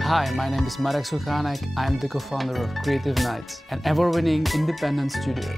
Hi, my name is Marek Suchánek. I'm the co-founder of Creative Nights, an ever-winning independent studio.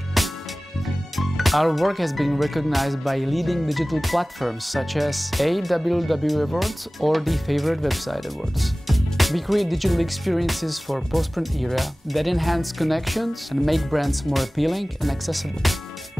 Our work has been recognized by leading digital platforms such as Awwwards or the Favorite Website Awards. We create digital experiences for post-print era that enhance connections and make brands more appealing and accessible.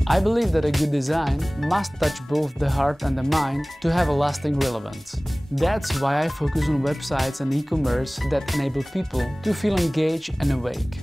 I believe that a good design must touch both the heart and the mind to have a lasting relevance. That's why I focus on websites and e-commerce that enable people to feel engaged and awake.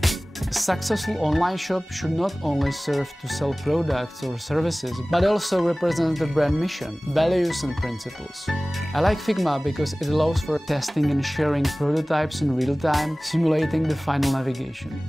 A successful online shop should not only serve to sell products or services, but also represent the brand mission, values and principles. I like Figma because it allows for testing and sharing prototypes in real time, simulating the final navigation.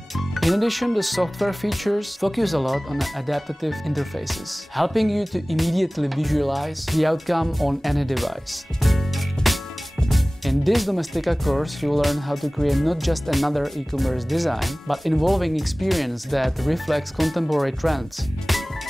In addition, the software features focus a lot on adaptive interfaces, helping you to immediately visualize the outcome on any device. In this Domestika course, you learn how to create not just another e-commerce design, but involving experience that reflects contemporary trends.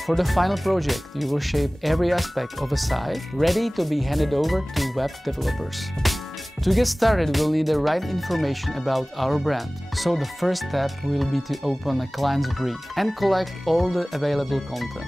For the final project, you will shape every aspect of a site, ready to be handed over to web developers. To get started, we'll need the right information about our brand. So the first step will be to open a client's brief and collect all the available content.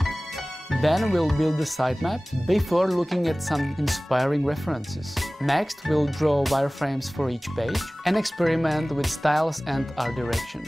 Then we'll build the sitemap before looking at some inspiring references. Next, we'll draw wireframes for each page and experiment with styles and art direction.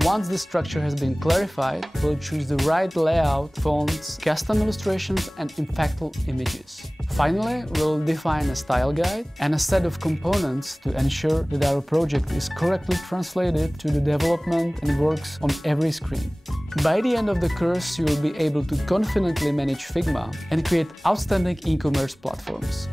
Once the structure has been clarified, we'll choose the right layout, fonts, custom illustrations and impactful images. Finally, we'll define a style guide and a set of components to ensure that our project is correctly translated to the development and works on every screen. By the end of the course, you will be able to confidently manage Figma and create outstanding e-commerce platforms.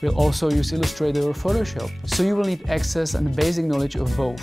We'll also use Illustrator or Photoshop, so you will need access and basic knowledge of both.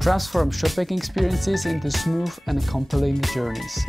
Transform shopping experiences into smooth and compelling journeys.